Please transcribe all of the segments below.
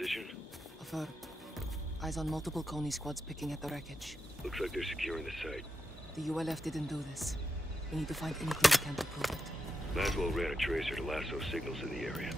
position? Affirm. Eyes on multiple Konni squads picking at the wreckage. Looks like they're securing the site. The ULF didn't do this. We need to find anything that can prove it. Laswell ran a tracer to lasso signals in the area.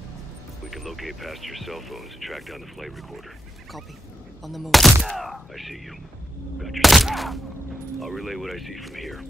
We can locate passenger cell phones and track down the flight recorder. Copy. On the move. I see you. Got your. I'll relay what I see from here.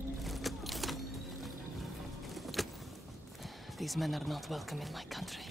These men are not welcome in my country.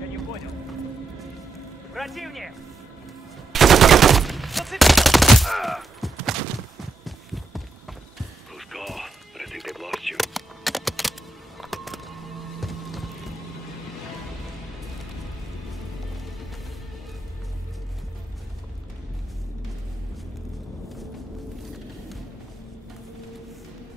Я не понял. Противник! Close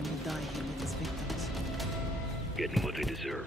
Will die here with his victims. Getting what they deserve.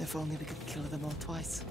If only we could kill them all twice.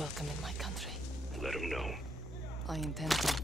Welcome in my country. Let them know. I intend to.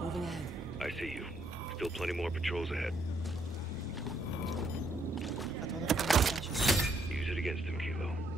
Moving ahead. I see you. Still plenty more patrols ahead. At one of the stashes. Use it against them, Kilo.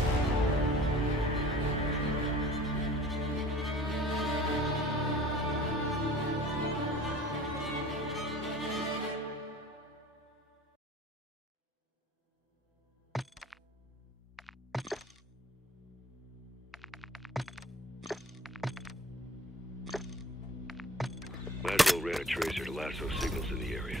To signals in the area.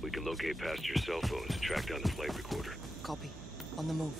We can locate passenger cell phones and track down the flight recorder. Copy. On the move.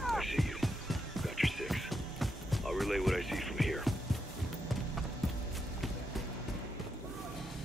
I see you. Got your six. I'll relay what I see from here.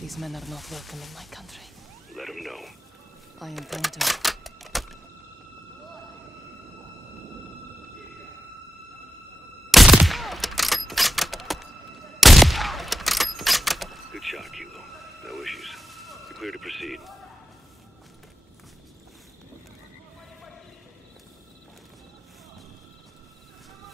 These men are not welcome in my country. Let them know. I intend to.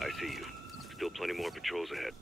I see you. Still plenty more patrols ahead.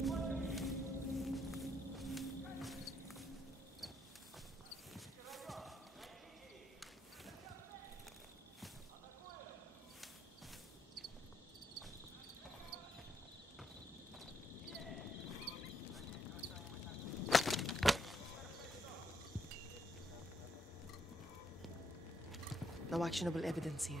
No actionable evidence here.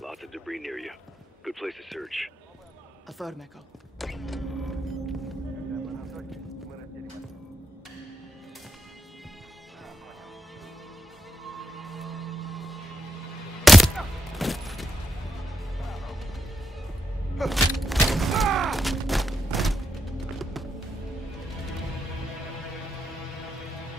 Lots of debris near you. Good place to search. Affirm, Echo.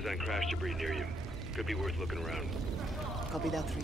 Eyes on crash debris near you. Could be worth looking around. Copy that 3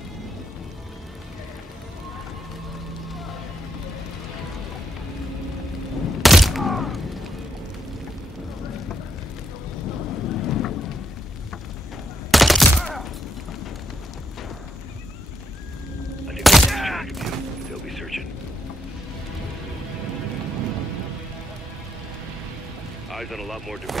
Eyes on a lot more debris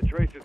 the tracers.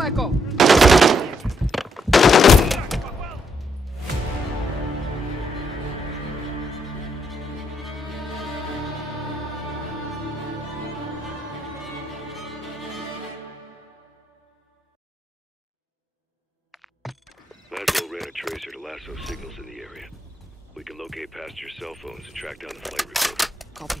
Locate passenger cell phones and track down the flight recorder. Copy.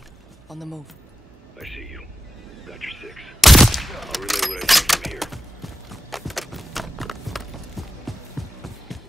On the move. I see you. Got your six. I'll relay what I see from here.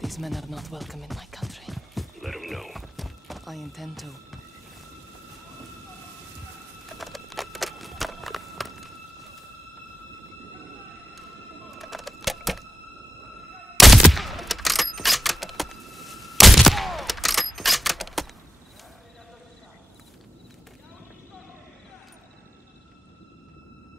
These men are not welcome in my country. Let them know. I intend to.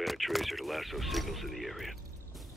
Ran a tracer to lasso signals in the area.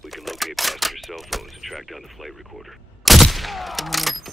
We can locate passenger cell phones and track down the flight recorder. On the move.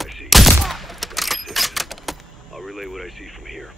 I see. Sector 6. I'll relay what I see from here.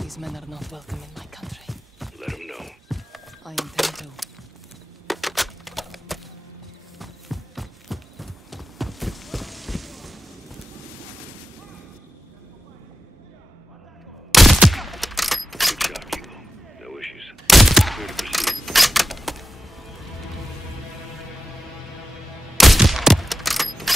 These men are not welcome in my country. Let them know. I intend to.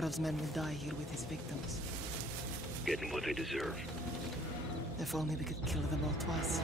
Makarov's men will die here with his victims. Getting what they deserve. If only we could kill them all twice.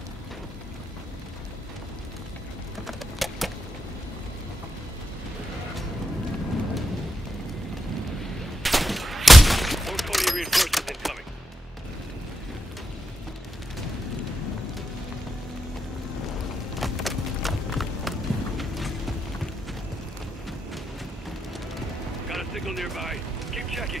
Nearby. Keep checking.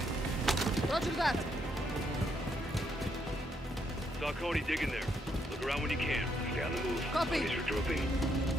Roger that. Saw Konni digging there. Look around when you can. Stay on the move. Copy. Regrouping. Heads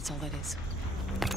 That's all that is. Alex,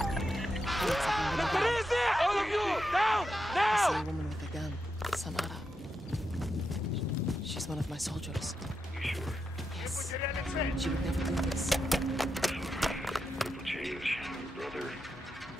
I can All of you! Down! I Now! see a woman with a gun. Samara. She's one of my soldiers. You sure? Yes. She would never do this. People change. Brother.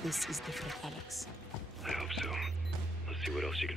This is different, Alex. I hope so. Let's see what else you can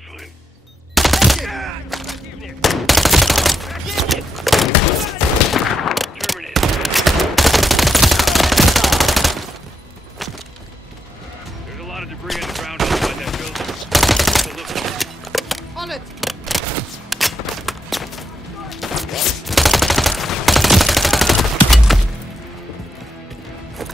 find.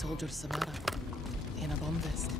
Soldier Samara in a bomb vest.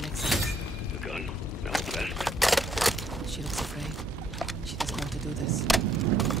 Makes sense. The gun. Now the vest. She looks afraid. She doesn't want to do this.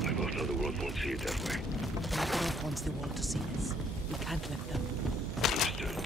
We both know the world won't see it that way. Makarov wants the world to see this. We can't let them. Understood.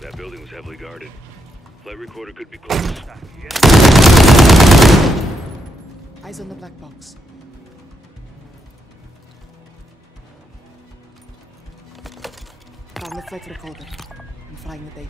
That building was heavily guarded. Flight recorder could be close. Eyes on the black box. Flight recorder. I'm frying the data.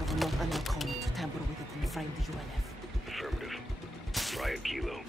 I will not allow Konni to tamper with it and frame the ULF. Affirmative. Fry a kilo.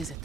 Is it?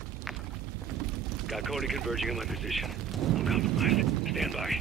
Got Konni converging on my position. I'm compromised. Stand by.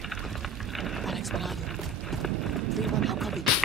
Alex, what are you? 3-1, how copy?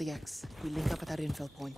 The X. We link up at that infill point.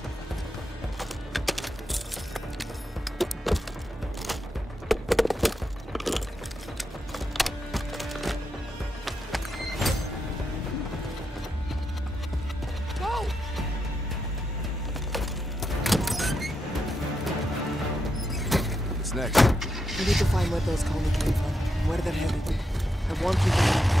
Those Konni came from, where they're headed. I want you to help me.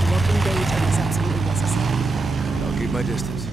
Do not engage unless absolutely necessary. I'll keep my distance.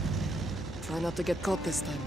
Try not to get caught this time.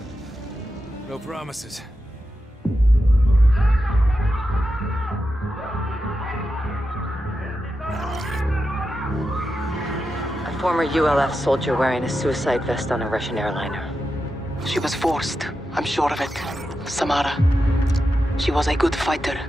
No promises. A former ULF soldier wearing a suicide vest on a Russian airliner. She was forced, I'm sure of it. Samara. She was a good fighter.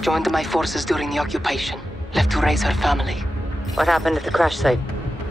Joined my forces during the occupation. Left to raise her family. What happened at the crash site?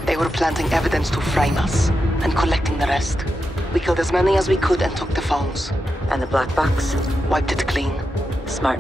They were planting evidence to frame us, and collecting the rest. We killed as many as we could and took the phones. And the black box? Wiped it clean. Smart.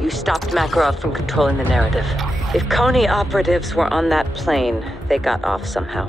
You stopped Makarov from controlling the narrative. If Konni operatives were on that plane, they got off somehow.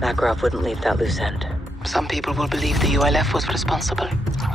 Makarov wouldn't leave that loose end. Some people will believe the ULF was responsible.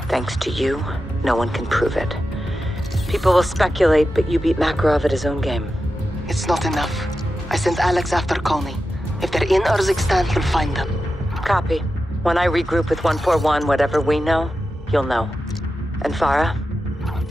Thanks to you, no one can prove it. People will speculate, but you beat Makarov at his own game. It's not enough. I sent Alex after Konni. If they're in Urzikstan, he'll find them. Copy. When I regroup with 141, whatever we know, you'll know. And Farah,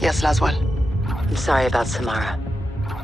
Yes, Laswell. I'm sorry about Samara.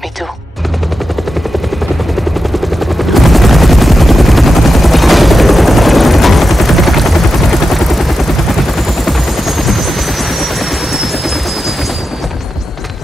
Me too.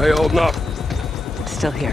Hey, holding up. Still here.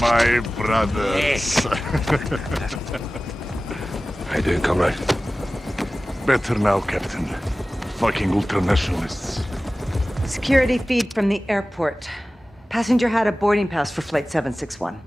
My brothers. How do you doing, comrade? Better now, Captain. Fucking ultranationalists. Security feed from the airport. Passenger had a boarding pass for Flight 761.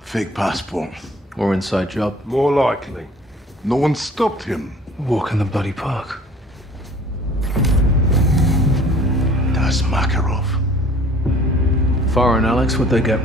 Fake passport. Or inside job. More likely. No one stopped him. Walk in the bloody park. That's Makarov. Foreign Alex, what they get?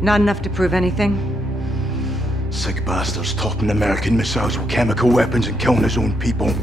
Not enough to prove anything? Sick bastards topping American missiles with chemical weapons and killing his own people.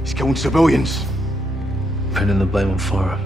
He's killing civilians. Pinning the blame on Farah.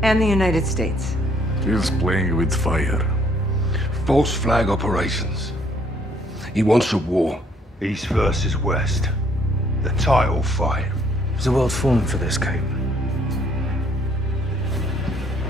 And the United States. He's playing with fire. False flag operations. He wants a war. East versus West. The title fight. Is the world falling for this, Kate?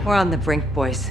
We're on the brink, boys.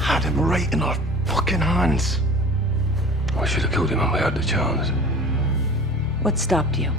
Had him right in our fucking hands. I should have killed him when we had the chance. What stopped you?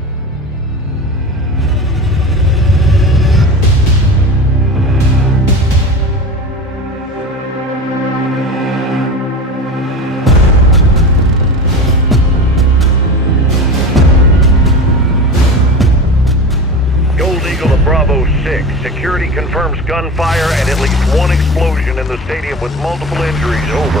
With multiple injuries. Over.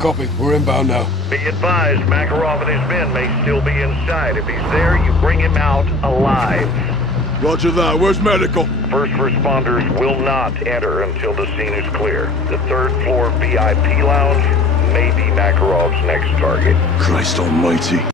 Copy. We're inbound now. Be advised, Makarov and his men may still be inside. If he's there, you bring him out alive. Roger that. Where's medical? First responders will not enter until the scene is clear. The third floor VIP lounge may be Makarov's next target. Christ almighty.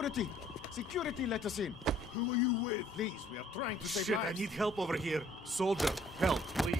Security! Security let us in. Who are you with? Please, we are trying to save Shit, I need help over here. Soldier, help, please.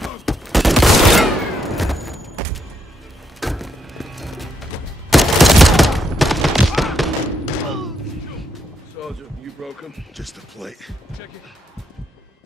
Sergeant, you broke him? Just a plate. Check it.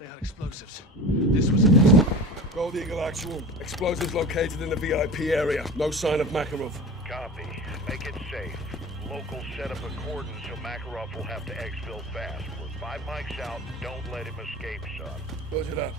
They had explosives. This was a Gold Eagle actual. Explosives located in the VIP area. No sign of Makarov. Copy. Make it safe. Locals set up a cordon so Makarov will have to exfil fast. We're five mics out. Don't let him escape, son. Roger that.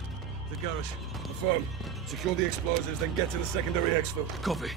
The garage. Affirm. Secure the explosives, then get to the secondary exfil. Copy.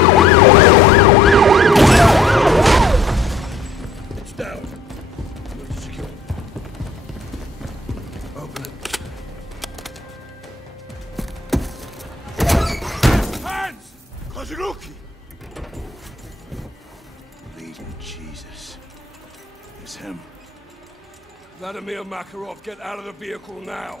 Vladimir Makarov, get out of the vehicle now.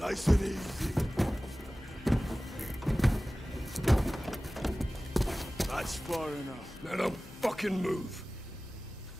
Nice and easy. That's far enough. Now don't fucking move.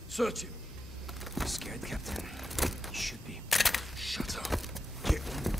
Search him. Scared, Captain. You should be. Shut up. Get on your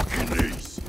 fucking knees.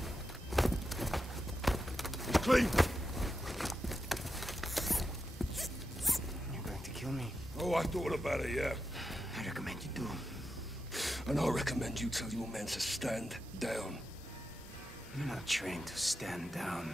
Clean. You're going to kill me. Oh, I thought about it, yeah. I recommend you do. And I recommend you tell your men to stand down. I'm not trained to stand down.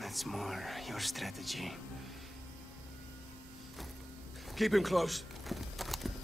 That's more your strategy. Keep him close.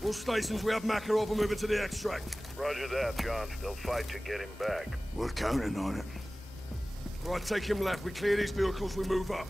All stations, we have Makarov. We're moving to the extract. Roger that, John. They'll fight to get him back. We're counting on it. Right, take him left. We clear these vehicles, we move up.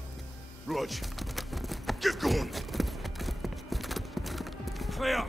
Rog, get going. Clear.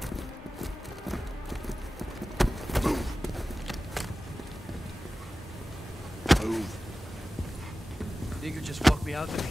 Move. Digger just walked me out of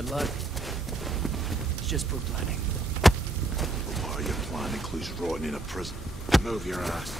Bad luck. It's just poor planning. But part of your plan includes rotting in a prison. Move your ass.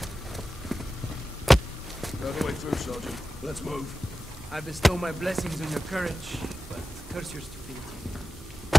The way through, Sergeant. Let's move. I bestow my blessings on your courage, but curse your stupidity.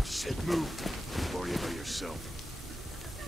Said move. Worry about yourself.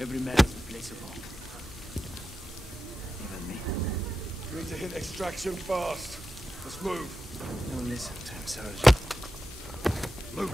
Every man is replaceable. Even me. We need to hit extraction fast. Let's move. Don't listen to him, Sergeant. Move.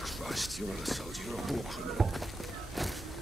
Christ, you're not a soldier, you're a war criminal.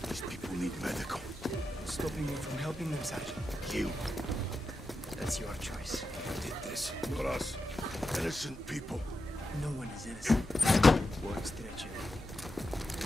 These people need medical. Stopping me from helping them, Sergeant. You That's your choice. did this. Not us. Innocent people. No one is innocent. One stretch it.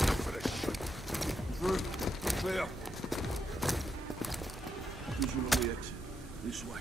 Enough of shit. Through. Clear. The exit. This way.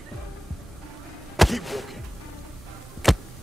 Keep walking.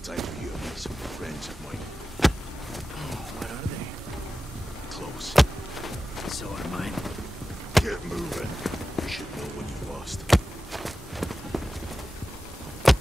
You to meet some friends of mine. Oh, what are they? Close. So are mine. Get moving. You should know when you lost.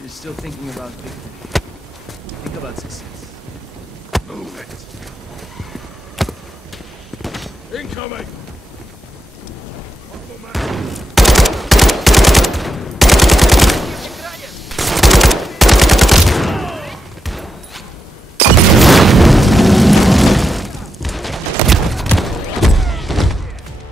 You're still thinking about victory. Think about success.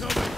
Incoming!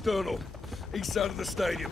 external, east side of the stadium.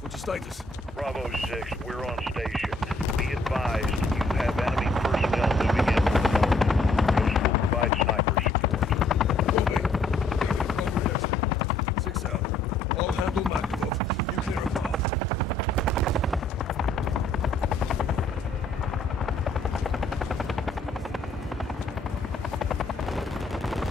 What's your status? Bravo 6.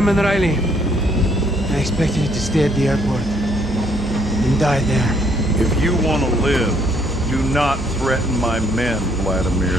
Simon Riley. I expected you to stay at the airport and die there. If you want to live, do not threaten my men, Vladimir.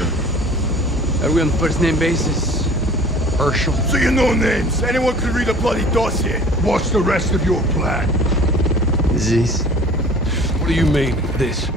Are we on first name basis? Herschel. So you know names. Anyone could read a bloody dossier. What's the rest of your plan? This. What do you mean, this?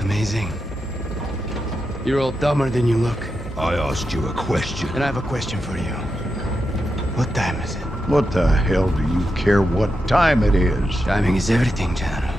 Amazing. You're all dumber than you look. I asked you a question. And I have a question for you. What time is it? What the hell do you care what time it is? Timing is everything, General.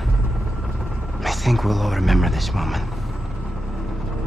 I think we'll all remember this moment.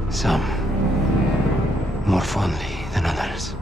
Some more fondly than others.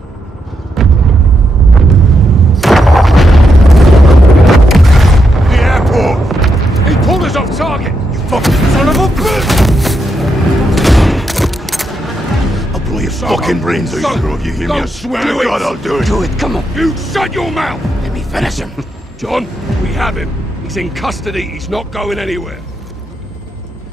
Fucking brains out, Son, you if you hear me. don't I swear to it. God I'll do it. Do it, come on. You shut your mouth! Let me finish him. John, we have him. He's in custody. He's not going anywhere.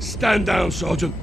Stand down, Sergeant.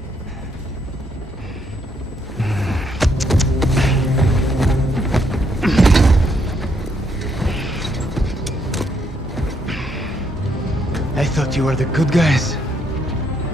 I thought you were the good guys.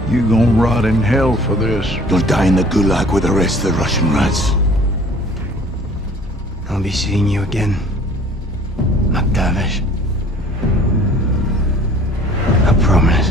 You gonna rot in hell for this. You'll die in the gulag with the rest of the Russian rats. I'll be seeing you again. MacTavish. I promise.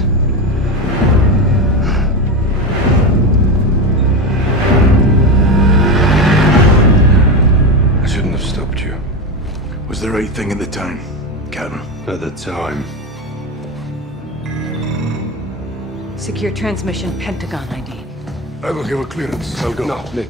I shouldn't have stopped you. Was the right thing at the time, Captain. At the time. Secure transmission, Pentagon ID. I will give a clearance. I'll go. No, Nick,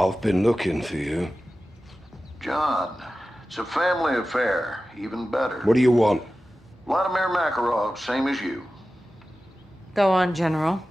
I've been looking for you. John, it's a family affair. Even better. What do you want? Vladimir Makarov, same as you. Go on, General.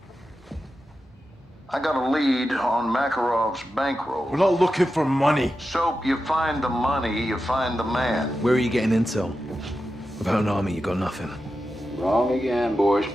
I got a lead on Makarov's bankroll. We're not looking for money. So you find the money, you find the man. Where are you getting intel? Without an army, you got nothing. Wrong again, boys.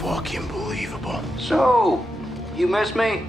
Fucking believable. So, you missed me?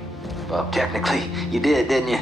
Well, technically, you did, didn't you?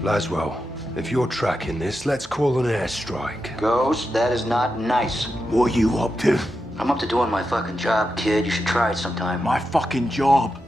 Laswell, if you're tracking this, let's call an airstrike. Ghost, that is not nice. What are you up to? I'm up to doing my fucking job, kid. You should try it sometime. My fucking job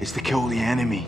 is to kill the enemy.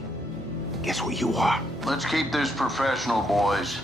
Guess what you are? Let's keep this professional, boys.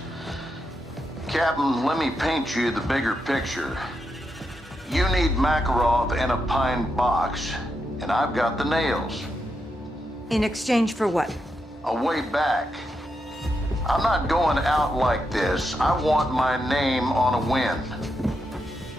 Captain, let me paint you the bigger picture. You need Makarov in a pine box, and I've got the nails. In exchange for what? A way back. I'm not going out like this. I want my name on a win.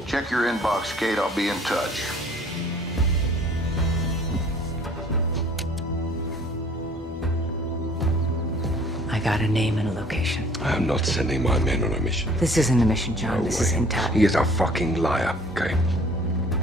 Check your inbox, Kate. I'll be in touch. I got a name and a location. I am not sending my men on a mission. This isn't a mission, John. this is intel. He is a fucking liar, okay?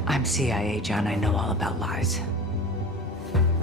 I'm CIA, John. I know all about lies.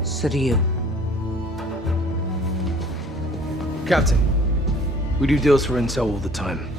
So do you. Captain, we do deals for intel all the time.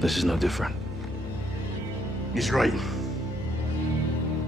This is no different. He's right.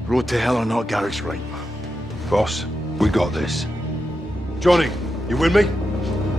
Road to hell or not, Garrick's right. Boss, we got this. Johnny, you with me?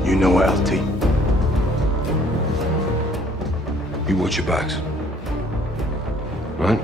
You know it, LT. You watch your backs. Right?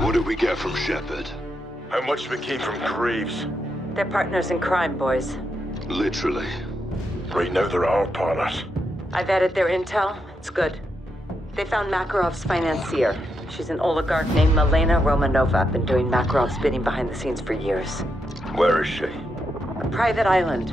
What did we get from Shepherd? How much of it came from Graves? They're partners in crime, boys. Literally. Right now, they're our partners. I've added their intel. It's good. They found Makarov's financier. She's an oligarch named Milena Romanova. Been doing Makarov's bidding behind the scenes for years. Where is she? A private island.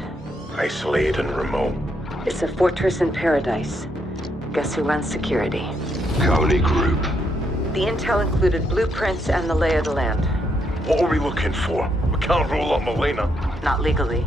Isolated and remote. It's a fortress in paradise. Guess who runs security? Konni Group. The intel included blueprints and the lay of the land. What are we looking for? We can't roll up Milena. Not legally,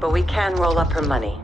but we can roll up her money.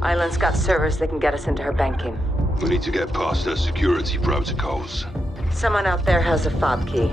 Island's got servers that can get us into her banking. We need to get past their security protocols. Someone out there has a fob key.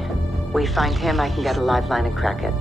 We find him, I can get a live line and crack it.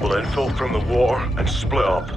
We'll then fill from the war and split up.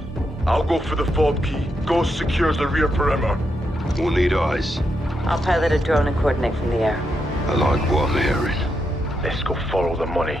I'll go for the fob key. Ghost secures the rear perimeter. We'll need eyes. I'll pilot a drone and coordinate from the air. I like what I'm hearing. Let's go follow the money.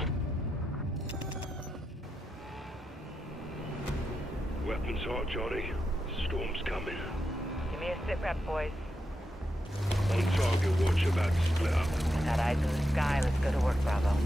Weapons hot, Johnny. Storm's coming. Give me a sit rep, boys. On target, watch about to split up. Got eyes in the sky. Let's go to work, Bravo.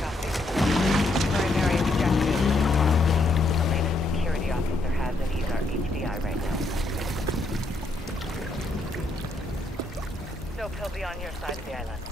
Copy. Primary objective is. The latest security officer has it. He's our HVI right now. Soap, he'll be on your side of the island.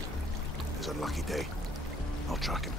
It's a lucky day. I'll track him.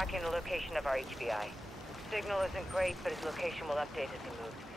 Tracking the location of our HVI. Signal isn't great, but his location will update as he moves.